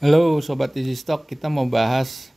Halo Sobat Easy Stock, kita mau bahas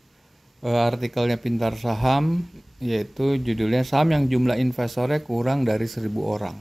uh, artikelnya Pintar Saham yaitu judulnya saham yang jumlah investornya kurang dari 1000 orang.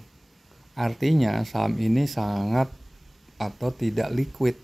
Artinya saham ini sangat atau tidak liquid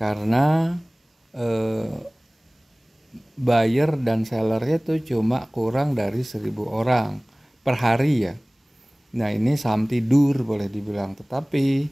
karena uh, buyer dan sellernya itu cuma kurang dari 1000 orang per hari ya. Nah ini saham tidur boleh dibilang tetapi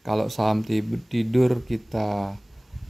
kalau saham tidur kita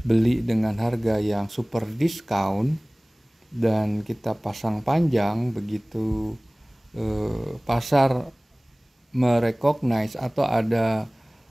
beli dengan harga yang super discount dan kita pasang panjang begitu eh, pasar merecognize atau ada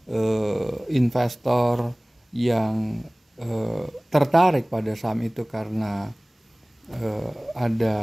eh, investor yang eh, tertarik pada saham itu karena eh, ada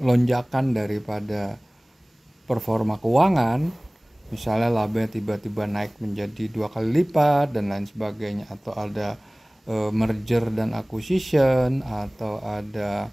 lonjakan daripada performa keuangan. Misalnya labanya tiba-tiba naik menjadi dua kali lipat dan lain sebagainya atau ada uh, merger dan acquisition atau ada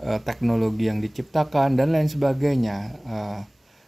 uh, teknologi yang diciptakan dan lain sebagainya. Uh,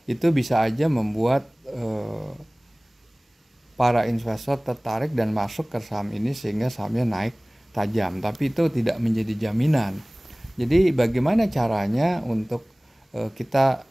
itu bisa aja membuat para investor tertarik dan masuk ke saham ini sehingga sahamnya naik tajam. Tapi itu tidak menjadi jaminan. Jadi bagaimana caranya untuk kita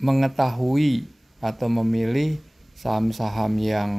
mengetahui atau memilih saham-saham yang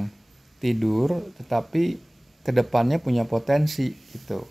tidur tetapi ke depannya punya potensi gitu.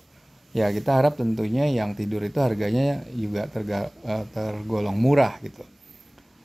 Ya kita harap tentunya yang tidur itu harganya juga terga, eh, tergolong murah gitu.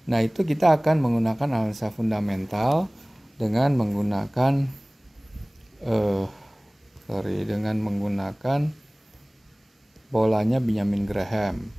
Nah itu kita akan menggunakan analisa fundamental dengan menggunakan uh, sorry dengan menggunakan polanya Benjamin Graham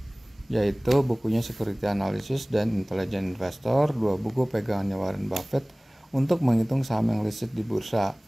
yaitu bukunya Security Analysis dan Intelligent Investor, dua buku pegangannya Warren Buffett untuk menghitung saham yang listed di bursa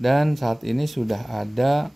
dan saat ini sudah ada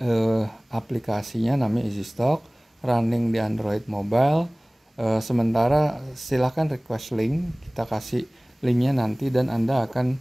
eh, aplikasinya namanya Easy Stock running di Android mobile. Eh, sementara silahkan request link kita kasih linknya nanti dan anda akan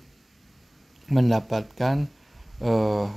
mendapatkan eh,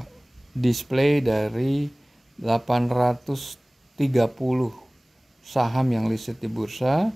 display dari 830 saham yang listed di bursa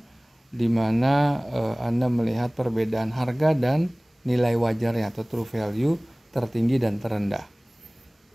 di mana eh, Anda melihat perbedaan harga dan nilai wajarnya atau true value tertinggi dan terendah.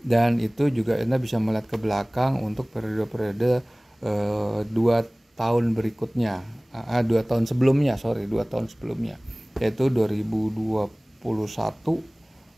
Dan itu juga Anda bisa melihat ke belakang untuk periode-periode uh, dua tahun berikutnya, uh, dua tahun sebelumnya, sorry, dua tahun sebelumnya, yaitu 2021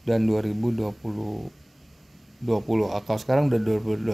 dan 2020 20 atau sekarang udah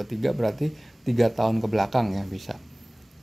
2023 berarti tiga tahun ke belakang ya bisa.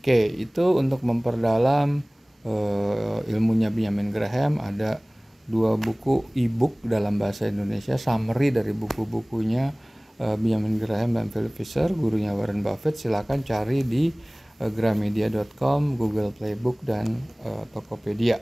Oke, itu untuk memperdalam uh, ilmunya Benjamin Graham ada dua buku e-book dalam bahasa Indonesia summary dari buku-bukunya uh, Benjamin Graham dan Philip Fisher gurunya Warren Buffett. Silakan cari di uh, gramedia.com Google Playbook dan uh, Tokopedia.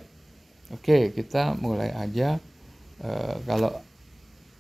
Oke kita mulai aja. Uh, kalau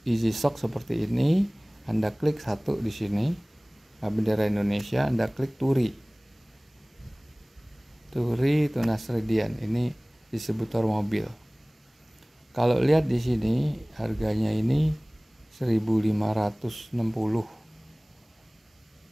easy stock seperti ini anda klik satu di sini bendera Indonesia anda klik turi. Turi tunas radian ini distributor mobil kalau lihat di sini harganya ini 1560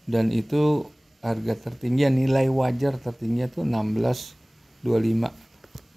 dan itu harga tertinggi nilai wajar tertinggi itu 1625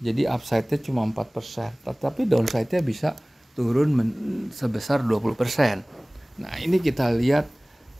jadi upside-nya cuma 4% tetapi downside-nya bisa turun sebesar 20% nah ini kita lihat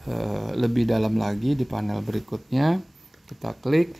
uh, lebih dalam lagi di panel berikutnya. Kita klik.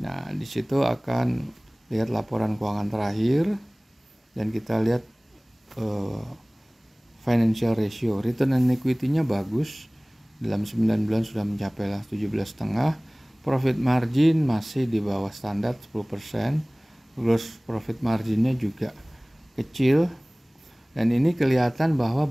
Nah di situ akan lihat laporan keuangan terakhir dan kita lihat uh, financial ratio return on equity-nya bagus. Dalam 9 bulan sudah mencapai lah 17,5 profit margin masih di bawah standar 10% gross profit marginnya juga kecil. Dan ini kelihatan bahwa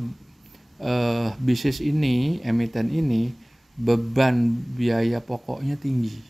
uh, bisnis ini emiten ini beban biaya pokoknya tinggi.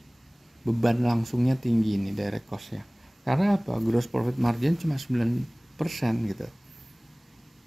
Beban langsungnya tinggi ini direct cost ya karena apa? Gross profit margin cuma 9 persen gitu.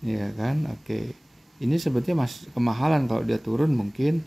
Ya kan? Oke. Ini sebetulnya mas kemahalan kalau dia turun mungkin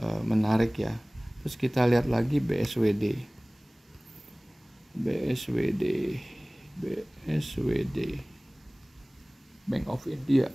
e, menarik ya. Terus kita lihat lagi BSWD BSWD BSWD Bank of India.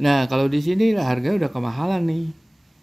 Nah kalau di sini harga udah kemahalan nih.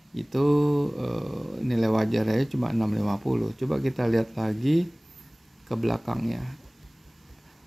Itu e, nilai wajarnya cuma 650 coba kita lihat lagi ke belakangnya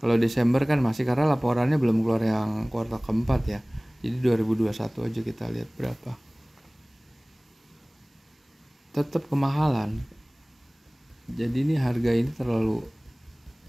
kalau Desember kan masih karena laporannya belum keluar yang kuartal keempat ya. jadi 2021 aja kita lihat berapa. Tetap kemahalan. Jadi ini harga ini terlalu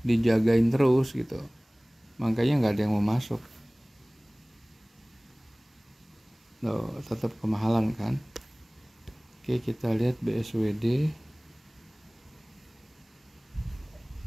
dijagain terus gitu. Makanya nggak ada yang mau masuk. Loh, tetap kemahalan kan? Oke kita lihat BSWD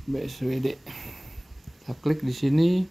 BSWD kita klik di sini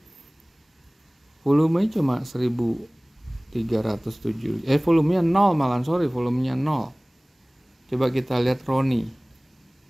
volumenya cuma 1307 eh volumenya 0 malah sorry volumenya 0 coba kita lihat Roni.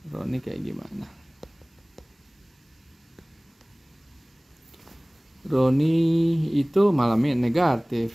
Roni kayak gimana? Roni itu malamnya negatif.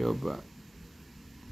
Coba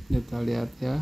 kita lihat ya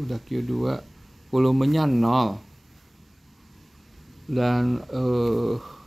udah Q2 volumenya 0 dan uh,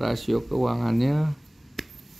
rasio keuangannya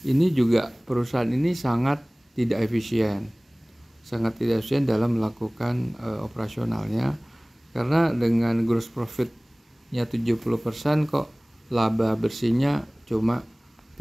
ini juga perusahaan ini sangat tidak efisien. Sangat tidak efisien dalam melakukan uh, operasionalnya. Karena dengan gross profitnya 70% kok laba bersihnya cuma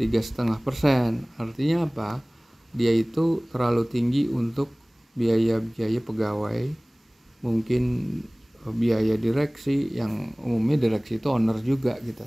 tiga setengah persen. Artinya apa? Dia itu terlalu tinggi untuk biaya-biaya pegawai mungkin eh, biaya direksi yang umumnya direksi itu owner juga gitu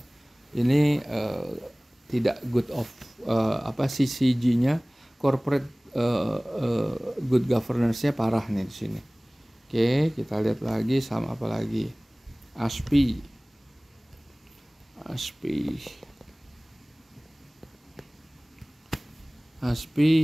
ini uh, tidak good of uh, apa CCG-nya corporate uh, uh, good governance-nya parah nih di sini. Oke, kita lihat lagi sama apa lagi? ASPI. ASPI. ASPI.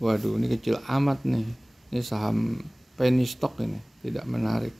Waduh, ini kecil amat nih. Ini saham penny stock ini, tidak menarik.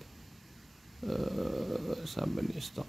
Uh, saham penny stock.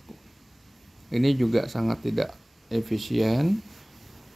Ini juga sangat tidak efisien.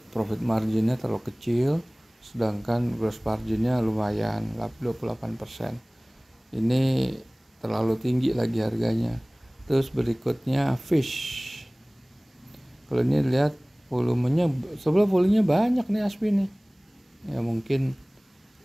Profit marginnya terlalu kecil, sedangkan gross marginnya lumayan 28%. Ini terlalu tinggi lagi harganya. Terus berikutnya fish. Kalau ini lihat volumenya sebelah volumenya banyak nih Aspi nih. Ya mungkin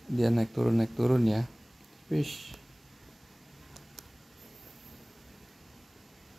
dia naik turun naik turun ya. Fish.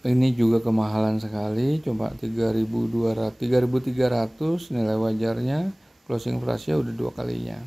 Ini juga kemahalan sekali coba 3200 3300 nilai wajarnya closing price udah dua kalinya.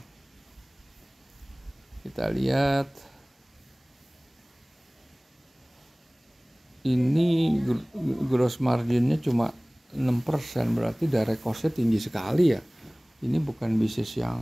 Kita lihat. Ini gross marginnya cuma 6% berarti direct costnya tinggi sekali ya. Ini bukan bisnis yang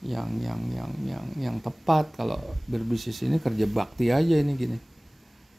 yang yang yang yang yang tepat. Kalau berbisnis ini kerja bakti aja ini gini.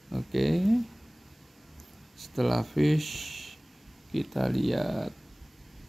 Oke. okay setelah fish kita lihat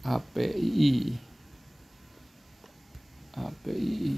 API API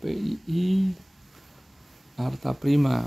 API harta prima.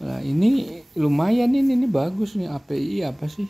Nah ini lumayan ini ini bagus nih API apa sih?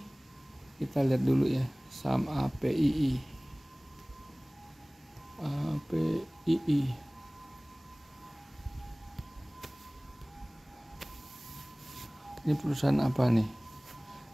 Kita lihat dulu ya saham API API ini perusahaan apa nih?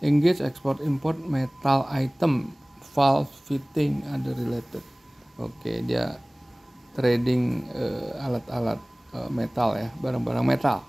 Engage export import metal item valve fitting ada related. Oke dia trading uh, alat-alat uh, metal ya barang-barang metal.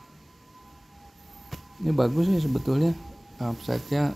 Ini bagus nih sebetulnya. Upside-nya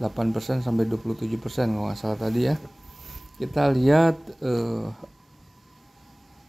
8% sampai 27% kalau nggak salah tadi ya. Kita lihat uh,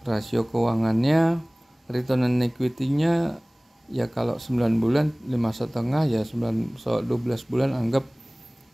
rasio keuangannya return on equity-nya ya kalau 9 bulan lima setengah ya 9 so 12 bulan anggap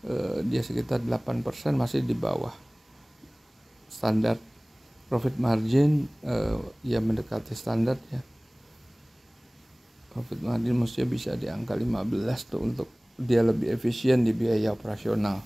eh, dia sekitar 8% masih di bawah standar profit margin eh, ya mendekati standar ya. Profit margin mestinya bisa di angka 15 tuh untuk dia lebih efisien di biaya operasional.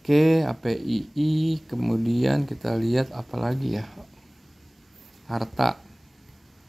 Oke APII kemudian kita lihat apalagi ya? Harta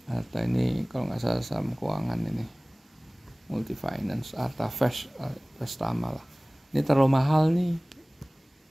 Harta ini kalau nggak salah saham keuangan ini. Multi finance Arta Fest Vestama lah ini terlalu mahal nih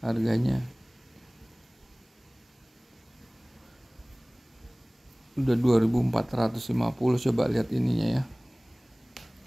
harganya. Udah 2450 coba lihat ininya ya.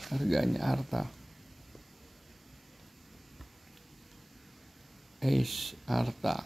Harganya Arta Ace Arta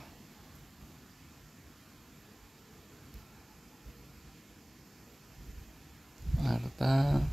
harta.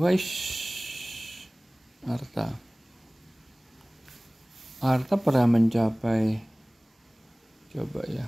Wais harta. Harta pernah mencapai coba ya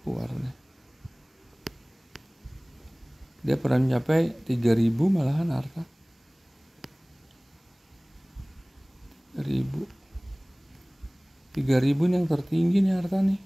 keluarnya. Dia pernah mencapai 3000 malahan harta. 3000 3000 ini yang tertinggi nih Arta nih.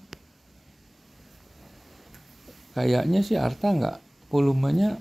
Kayaknya sih Arta nggak volumenya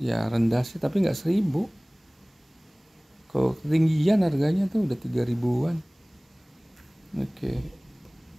ya rendah sih tapi nggak 1000 kalau ketinggian harganya tuh udah 3000-an oke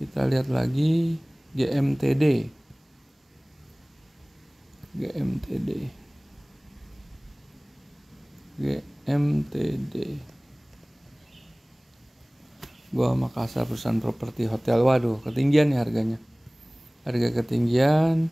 kita lihat lagi GMTD GMTD GMTD Gua Makassar perusahaan properti hotel. Waduh ketinggian nih harganya. Harga ketinggian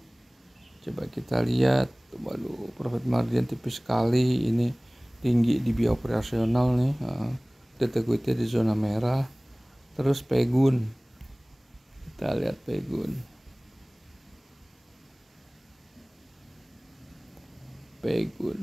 coba kita lihat. Waduh profit margin tipis sekali. Ini tinggi di biaya operasional nih uh, di zona merah. Terus pegun. Kita lihat pegun. Pegun.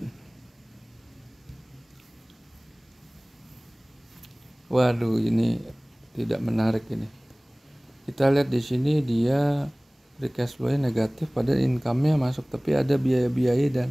Waduh ini tidak menarik ini. Kita lihat di sini dia free cash flow negatif pada income-nya masuk tapi ada biaya-biaya dan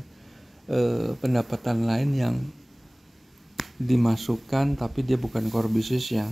e, pendapatan lain yang dimasukkan tapi dia bukan core business ya.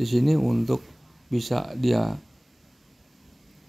Di sini untuk bisa dia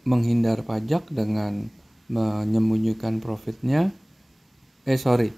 menghindar pajak dengan menyembunyikan profitnya. Eh sorry,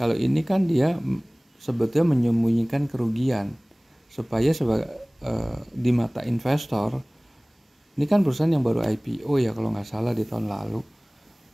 kalau ini kan dia sebetulnya menyembunyikan kerugian supaya sebagai uh, di mata investor ini kan perusahaan yang baru IPO ya kalau nggak salah di tahun lalu.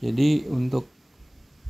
Jadi untuk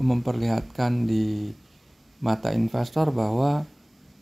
memperlihatkan di mata investor bahwa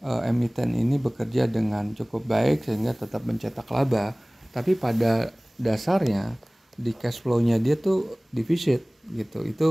uh, emiten ini bekerja dengan cukup baik sehingga tetap mencetak laba tapi pada dasarnya di cash flow-nya dia tuh defisit gitu. Itu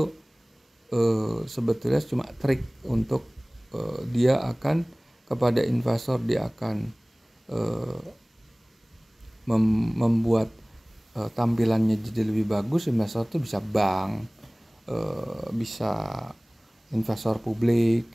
uh, sebetulnya cuma trik untuk uh, dia akan kepada investor dia akan uh, mem membuat uh, tampilannya jadi lebih bagus investor itu bisa bank uh, bisa investor publik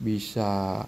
bisa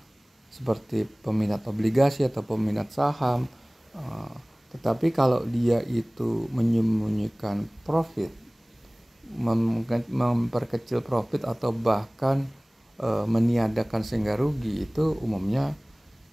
seperti peminat obligasi atau peminat saham. Uh, tetapi kalau dia itu menyembunyikan profit mem memperkecil profit atau bahkan e, meniadakan sehingga rugi itu umumnya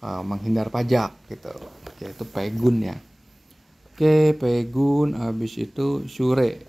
uh, menghindar pajak gitu. Itu pegun ya. Oke pegun habis itu sure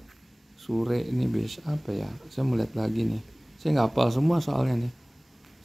sure ini bis apa ya? Saya melihat lagi nih. Saya nggak hafal semua soalnya nih.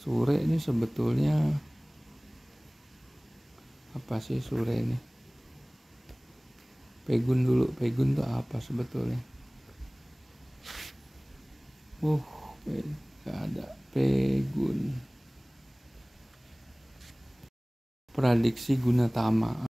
Sure ini sebetulnya apa sih sure ini? Pegun dulu. Pegun tuh apa sebetulnya? Uh nggak ada. Pegun prediksi guna tama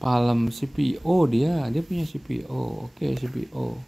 Palem CPO dia dia punya CPO oke okay, CPO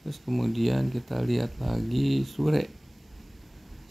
terus kemudian kita lihat lagi sure.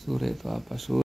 Sure itu apa? Sure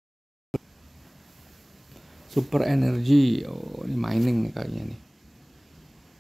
super energy. Oh ini mining nih kayaknya nih.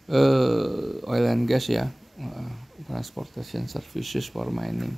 Uh, oil and gas ya. Uh, transportation services for mining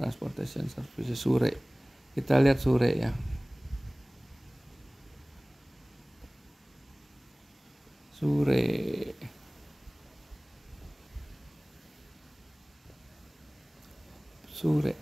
transportation services sore kita lihat sore ya. Sore sore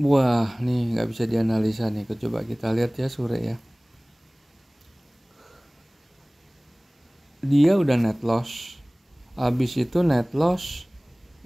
wah nih nggak bisa dianalisa nih. Coba kita lihat ya sore ya. Dia udah net loss. Habis itu net loss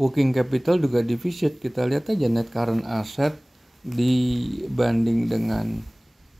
working capital juga defisit kita lihat aja net current asset dibanding dengan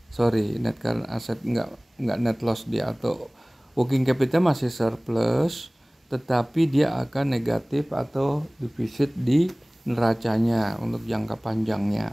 sorry net current asset nggak nggak net loss dia atau working capital masih surplus tetapi dia akan negatif atau defisit di neracanya untuk jangka panjangnya.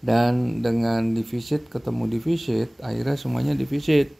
Dan dengan defisit ketemu defisit akhirnya semuanya defisit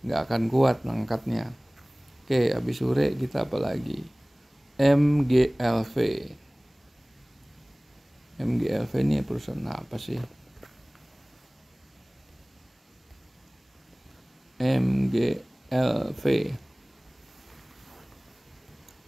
nggak akan kuat mengangkatnya. Oke habis sore kita apa lagi MGLV MGLV ini perusahaan apa sih? MGLV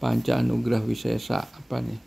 Panca Anugrah Wisesa apa nih?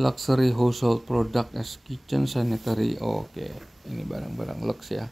Luxury household product as kitchen sanitary. Oke okay. ini barang-barang lux ya.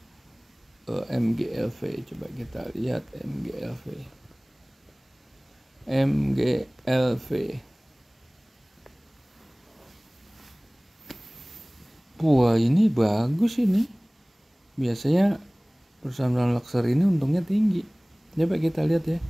Eh, MGLV coba kita lihat MGLV MGLV wah ini bagus ini. Biasanya perusahaan luxury ini untungnya tinggi. Coba kita lihat ya.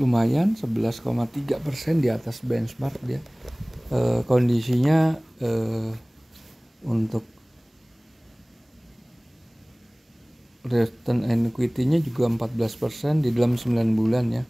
Lumayan 11,3 persen di atas benchmark dia. E, kondisinya e, untuk return equity-nya juga 14 persen di dalam 9 bulan ya.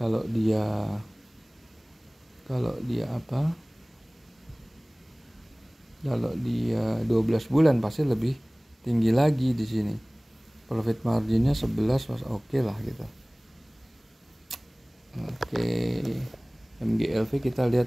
Kalau dia kalau dia apa? Kalau dia 12 bulan pasti lebih tinggi lagi di sini. Profit marginnya 11 oke okay lah gitu. Oke. MGLV kita lihat.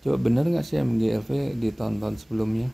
Coba bener nggak sih MGLV di tahun-tahun sebelumnya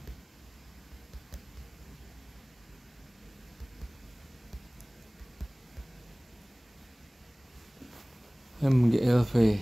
MGLV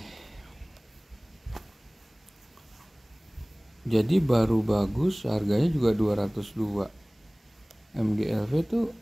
jadi baru bagus harganya juga 202 MGLV tuh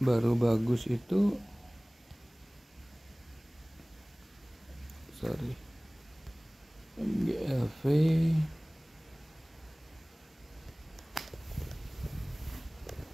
baru bagus itu sorry MGLV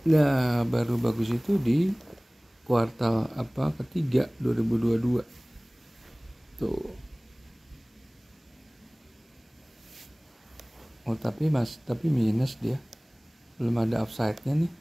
nah baru bagus itu di kuartal apa ketiga 2022 tuh. Oh tapi mas tapi minus dia. Belum ada upside nya nih.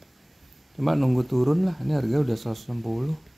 Cuma nunggu turun lah. Ini harga udah 160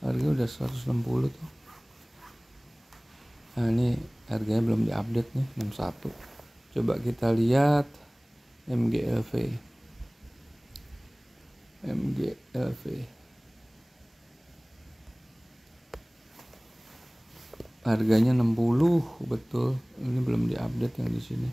harga udah 160 tuh. Nah ini harganya belum diupdate nih 61 coba kita lihat MGLV MGLV harganya 60 betul. Ini belum diupdate yang di sini.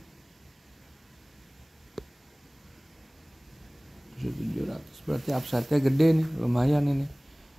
700 berarti upside-nya gede nih lumayan ini.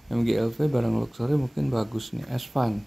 MGLV barang luxury mungkin bagus nih S-Fund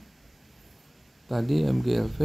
tadi MGLV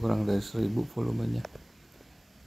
kurang dari 1000 volumenya.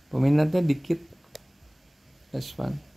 Peminatnya dikit S1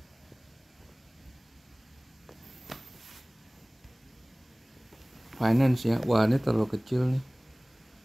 finance ya. Wah ini terlalu kecil nih.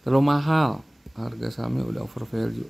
Terlalu mahal. Harga sahamnya udah over value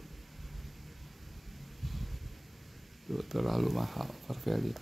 Tuh, terlalu mahal over value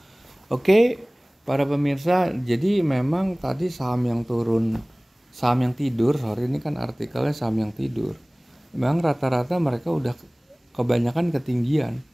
oke para pemirsa jadi memang tadi saham yang turun saham yang tidur hari ini kan artikelnya saham yang tidur. Memang rata-rata mereka udah kebanyakan ketinggian.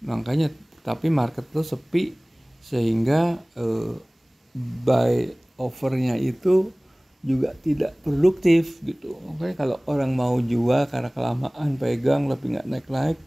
Makanya tapi market tuh sepi sehingga uh, buy overnya itu juga tidak produktif gitu. Oke kalau orang mau jual karena kelamaan pegang tapi nggak naik naik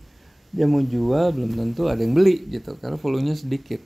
dia mau jual belum tentu ada yang beli gitu karena volumenya sedikit.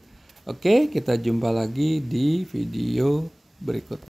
Oke kita jumpa lagi di video berikut